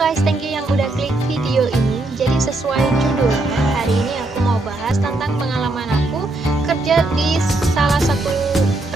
guys, thank you yang udah klik video ini. Jadi sesuai judulnya, hari ini aku mau bahas tentang pengalaman aku kerja di salah satu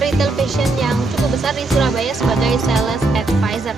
retail fashion yang cukup besar di Surabaya sebagai sales advisor.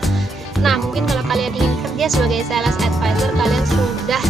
Nah, mungkin kalau kalian ingin kerja sebagai sales advisor, kalian sudah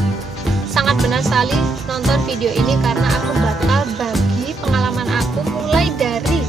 sangat benar sekali nonton video ini karena aku bakal bagi pengalaman aku mulai dari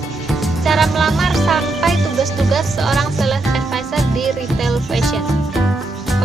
cara melamar sampai tugas-tugas seorang sales advisor di retail fashion.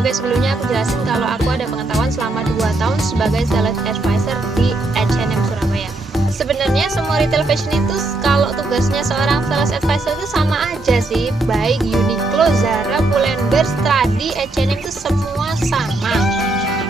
Oke sebelumnya aku jelasin kalau aku ada pengetahuan selama 2 tahun sebagai sales advisor di H&M Surabaya. Sebenarnya semua retail fashion itu kalau tugasnya seorang sales advisor itu sama aja sih. Baik Uniqlo, Zara, Pull&Bear, Stradi, H&M itu semua sama.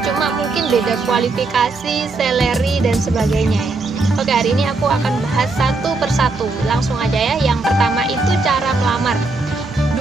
Cuma mungkin beda kualifikasi, salary, dan sebagainya. Ya Oke hari ini aku akan bahas satu persatu. Langsung aja ya. Yang pertama itu cara melamar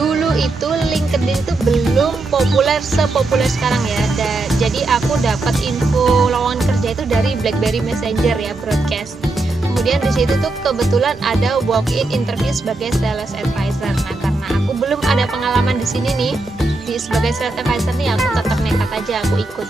dulu itu LinkedIn itu belum populer sepopuler sekarang ya. Da, jadi aku dapat info lowongan kerja itu dari BlackBerry Messenger ya broadcast. Kemudian di situ tuh kebetulan ada walk-in interview sebagai sales advisor. Nah karena aku belum ada pengalaman di sini nih di sebagai sales advisor nih aku tetap nekat aja aku ikut.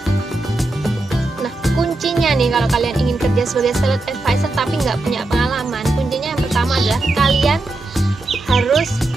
Nah kuncinya nih kalau kalian ingin kerja sebagai sales advisor tapi nggak punya pengalaman kuncinya yang pertama adalah kalian harus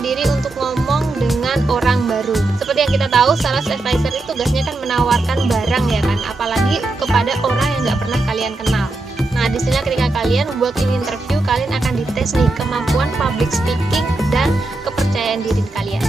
diri untuk ngomong dengan orang baru. Seperti yang kita tahu, sales advisor itu tugasnya kan menawarkan barang ya kan, apalagi kepada orang yang nggak pernah kalian kenal. Nah, di sini ketika kalian ini interview, kalian akan dites nih kemampuan public speaking dan kepercayaan diri kalian.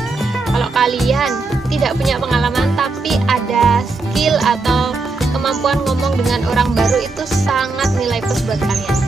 Kalau kalian tidak punya pengalaman tapi ada skill atau kemampuan ngomong dengan orang baru itu sangat nilai plus buat kalian.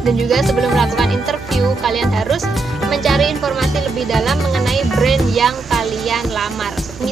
Dan juga sebelum melakukan interview, kalian harus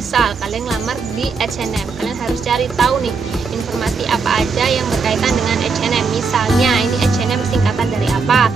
Misal kalian lamar di H&M, kalian harus cari tahu nih informasi apa aja yang berkaitan dengan H&M. Misalnya ini H&M singkatan dari apa,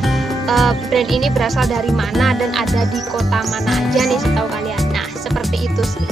e, brand ini berasal dari mana dan ada di kota mana aja nih setahu kalian. Nah seperti itu sih.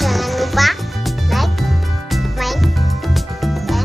Jangan lupa like, main, dan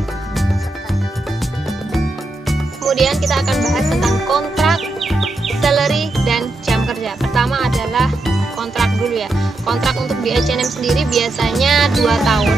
subscribe. Kemudian kita akan bahas tentang kontrak, salary, dan jam kerja. Pertama adalah kontrak dulu ya. Kontrak untuk di H&M sendiri biasanya 2 tahun.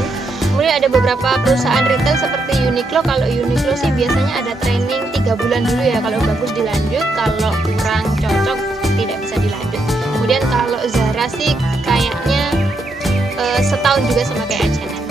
Kemudian ada beberapa perusahaan retail seperti Uniqlo. Kalau Uniqlo sih biasanya ada training 3 bulan dulu ya. Kalau bagus dilanjut, kalau kurang cocok tidak bisa dilanjut. Kemudian kalau Zara sih kayaknya eh, setahun juga sama kayak H&M.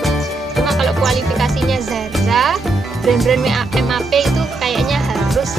Cuma kalau kualifikasinya Zara, brand-brand MAP itu kayaknya harus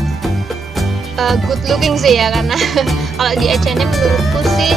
uh, good looking sih ya karena kalau di H&M menurutku sih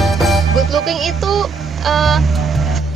good looking itu uh,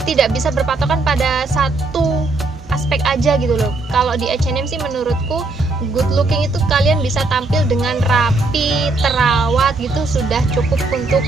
tidak bisa berpatokan pada satu aspek aja gitu loh. Kalau di H&M sih menurutku good looking itu kalian bisa tampil dengan rapi terawat gitu sudah cukup untuk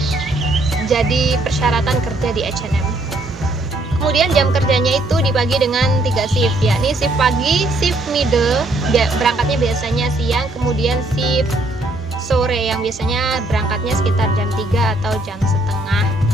jadi persyaratan kerja di H&M kemudian jam kerjanya itu dibagi dengan tiga shift yakni shift pagi, shift middle berangkatnya biasanya siang kemudian shift sore yang biasanya berangkatnya sekitar jam 3 atau jam setengah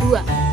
2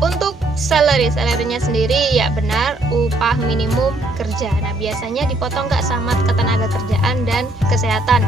untuk salary, salarynya sendiri ya benar upah minimum kerja. Nah biasanya dipotong nggak sama ketenaga kerjaan dan kesehatan?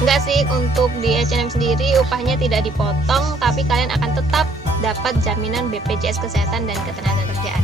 Enggak sih untuk di H&M sendiri upahnya tidak dipotong tapi kalian akan tetap dapat jaminan BPJS kesehatan dan ketenaga kerjaan.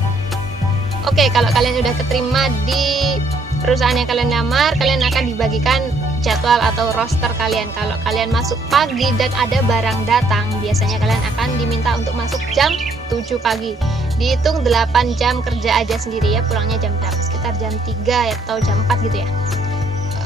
Oke, kalau kalian sudah keterima di perusahaan yang kalian lamar, kalian akan dibagikan jadwal atau roster kalian. Kalau kalian masuk pagi dan ada barang datang, biasanya kalian akan diminta untuk masuk jam 7 pagi. Dihitung 8 jam kerja aja sendiri ya, pulangnya jam berapa? Sekitar jam 3 atau jam 4 gitu ya.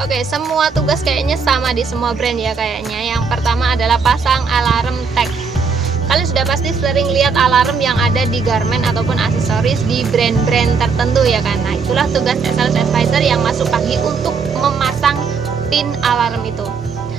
Oke, semua tugas kayaknya sama di semua brand ya kayaknya. Yang pertama adalah pasang alarm tag kalian sudah pasti sering lihat alarm yang ada di garment ataupun aksesoris di brand-brand tertentu ya kan? Nah itulah tugas sales advisor yang masuk pagi untuk memasang pin alarm itu.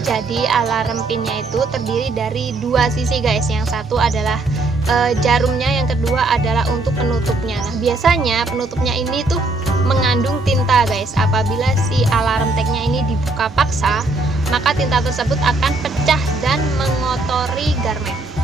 Jadi alarm pinnya itu terdiri dari dua sisi guys. Yang satu adalah e, jarumnya yang kedua adalah untuk penutupnya. Nah biasanya penutupnya ini tuh mengandung tinta guys. Apabila si alarm tagnya ini dibuka paksa maka tinta tersebut akan pecah dan mengotori garment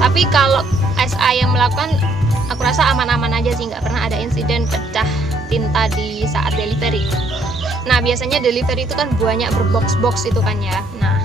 tapi kalau SA yang melakukan aku rasa aman-aman aja sih nggak pernah ada insiden pecah tinta di saat delivery. Nah biasanya delivery itu kan banyak berbox-box itu kan ya. Nah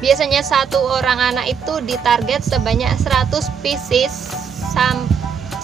biasanya satu orang anak itu ditarget sebanyak 100 pieces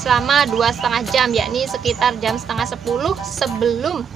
selama dua setengah jam yakni sekitar jam setengah 10 sebelum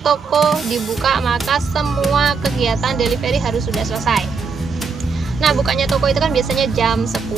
toko dibuka maka semua kegiatan delivery harus sudah selesai nah bukanya toko itu kan biasanya jam 10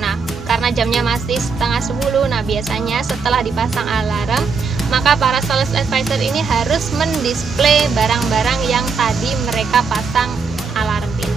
nah karena jamnya masih setengah 10 nah biasanya setelah dipasang alarm maka para sales advisor ini harus mendisplay barang-barang yang tadi mereka pasang alarm pin.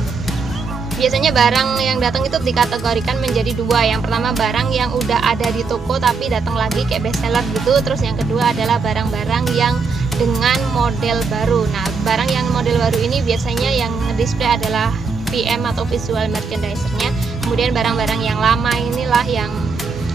Biasanya barang yang datang itu dikategorikan menjadi dua. Yang pertama barang yang udah ada di toko tapi datang lagi kayak bestseller gitu. Terus yang kedua adalah barang-barang yang dengan model baru. Nah, barang yang model baru ini biasanya yang display adalah PM atau visual merchandisernya. Kemudian barang-barang yang lama inilah yang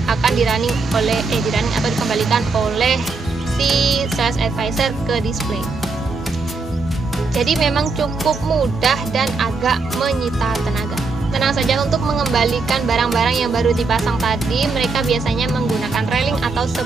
akan dirunning oleh eh dirunning atau dikembalikan oleh si sales advisor ke display. Jadi memang cukup mudah dan agak menyita tenaga. Tenang saja untuk mengembalikan barang-barang yang baru dipasang tadi mereka biasanya menggunakan railing atau se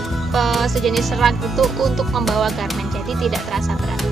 sejenis rak itu untuk membawa garment jadi tidak terasa berat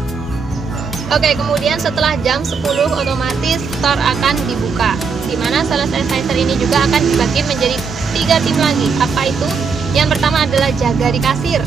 Oke, kemudian setelah jam 10 otomatis store akan dibuka. Di mana sales advisor ini juga akan dibagi menjadi tiga tim lagi. Apa itu? Yang pertama adalah jaga di kasir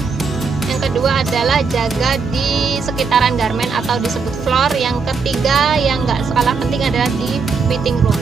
yang kedua adalah jaga di sekitaran garment atau disebut floor yang ketiga yang nggak skala penting adalah di fitting room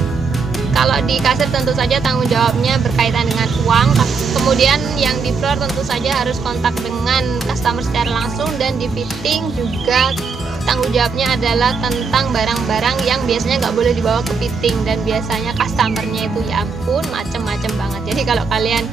kalau di kasir tentu saja tanggung jawabnya berkaitan dengan uang kemudian yang di floor tentu saja harus kontak dengan customer secara langsung dan di fitting juga tanggung jawabnya adalah tentang barang-barang yang biasanya nggak boleh dibawa ke fitting. Dan biasanya customernya itu ya ampun macem-macem banget. Jadi kalau kalian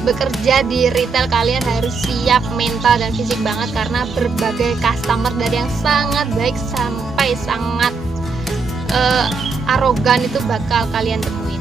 bekerja di retail kalian harus siap mental dan fisik banget karena berbagai customer dari yang sangat baik sampai sangat uh, arogan itu bakal kalian temuin.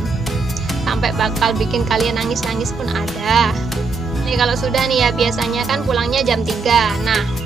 Sampai bakal bikin kalian nangis-nangis pun ada. Ini kalau sudah nih ya biasanya kan pulangnya jam 3 nah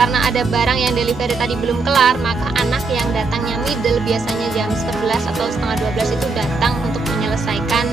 karena ada barang yang delivery tadi belum kelar maka anak yang datangnya middle biasanya jam 11 atau setengah 12 itu datang untuk menyelesaikan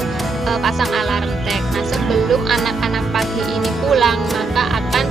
uh, pasang alarm tag. Nah, sebelum anak-anak pagi ini pulang, maka akan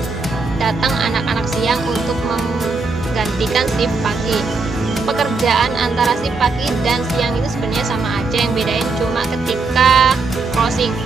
datang anak-anak siang untuk menggantikan shift pagi. Pekerjaan antara shift pagi dan siang itu sebenarnya sama aja, yang bedain cuma ketika closing.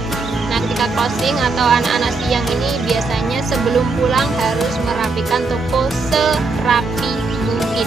Nah, ketika closing atau anak-anak siang ini biasanya sebelum pulang harus merapikan toko serapi mungkin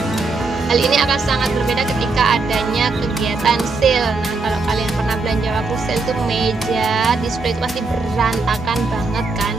Hal ini akan sangat berbeda ketika adanya kegiatan sale. Nah, kalau kalian pernah belanja waktu sale itu meja, display itu pasti berantakan banget kan.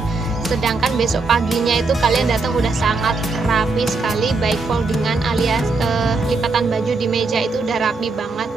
Sedangkan besok paginya itu kalian datang udah sangat rapi sekali, baik foldingan alias uh, lipatan baju di meja itu udah rapi banget.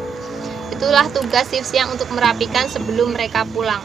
Itulah tugas shift siang untuk merapikan sebelum mereka pulang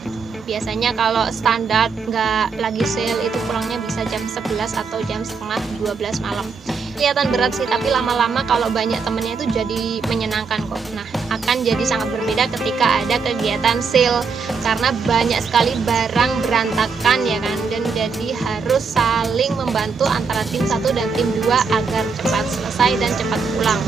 biasanya kalau standar nggak lagi sale itu pulangnya bisa jam 11 atau jam setengah 12 malam. Kelihatan berat sih tapi lama-lama kalau banyak temennya itu jadi menyenangkan kok. Nah akan jadi sangat berbeda ketika ada kegiatan sale karena banyak sekali barang berantakan ya kan? Dan jadi harus saling membantu antara tim satu dan tim dua agar cepat selesai dan cepat pulang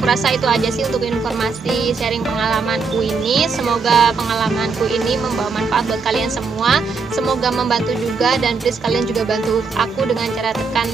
aku rasa itu aja sih untuk informasi sharing pengalamanku ini semoga pengalamanku ini membawa manfaat buat kalian semua semoga membantu juga dan please kalian juga bantu aku dengan cara tekan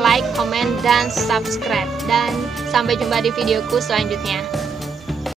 like, comment, dan subscribe. Dan sampai jumpa di videoku selanjutnya.